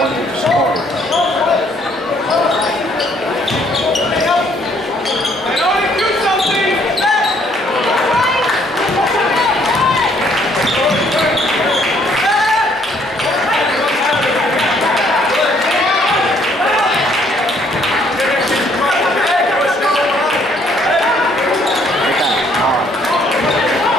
one-hit score.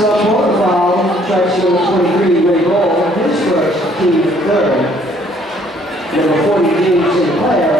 So fourth foul, strikes number 23, Ray ball. his first, team third. Number 40, James Sinclair,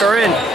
Let's in.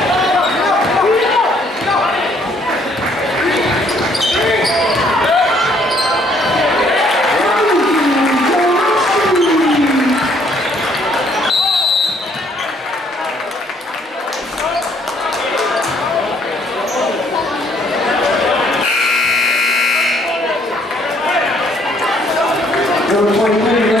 Number 23,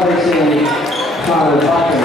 replacing Connor Buckham.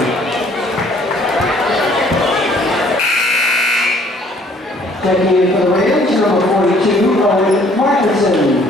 Taking in for the Rams, number 42, Owen Markinson.